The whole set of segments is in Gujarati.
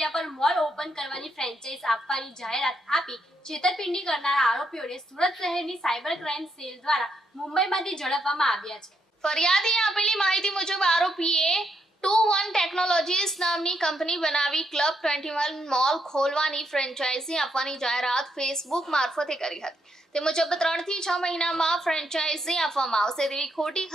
જગ્યા પર મોલ ઓપન કરવાની ફ્રેન્ચાઇઝ આપવાની જાહેરાત આપી છેતરપિંડી કરનારા આરોપીઓને સુરત શહેરની સાયબર ક્રાઇમ સેલ દ્વારા મુંબઈમાંથી ઝડપવામાં આવ્યા છે. ફરિયાદીએ આપેલી માહિતી મુજબ આરોપીએ ટુ વન ટેકનોલોજીસ નામની કંપની બનાવી ક્લબ ટ્વેન્ટી વન મોલ ખોલવાની ફ્રેન્ચાઇઝી આપવાની જાહેરાત ફેસબુક મારફતે કરી હતી. તે મુજબ ત્રણથી છ મહિનામાં ફ્રેન્ચાઇઝી આપવામાં આવશે તેવી ખોટી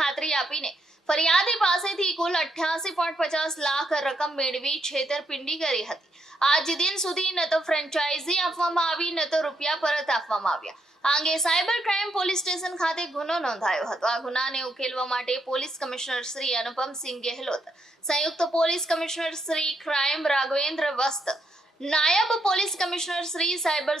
ખાતરી આપીને ફરિયાદી પાસેથી કુલ અઠ્યાસી પોઈન્ટ પચાસ લાખ રકમ મેળવી છેતરપિંડી કરી હતી. આજ દિન સુધી ન તો ફ્રેન્ચાઇઝી આપવામાં આવી, ન તો રૂપિયા પરત આપવામાં આવ્યા. આ સાયબર ક્રાઇમ પોલીસ સ્ટેશન ખાતે ગુનો નોંધાયો હતો. આ ગુનાને ઉકેલવા માટે પોલીસ કમિશનર શ્રી અનુપમસિંહ ગેહલોત, સંયુક્ત police commissioner Shri crime Raghavendra વસ્ત, નાયબ police commissioner Shri cyber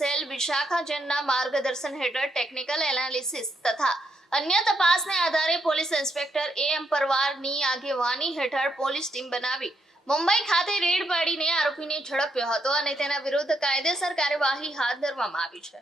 cell Vishakha જૈનના માર્ગદર્શન હેઠળ ટેકનિકલ એનાલિસિસ તથા અન્ય તપાસને આધારે પોલીસ ઇન્સ્પેક્ટર એ એમ પરવારની આગેવાની હેઠળ પોલીસ ટીમ બનાવી. મુંબઈ ખાતે રેડ પાડીને આરોપીને ઝડપ્યો હતો અને તેના વિરુદ્ધ કાયદેસર કાર્યવાહી હાથ ધરવામાં આવી છે.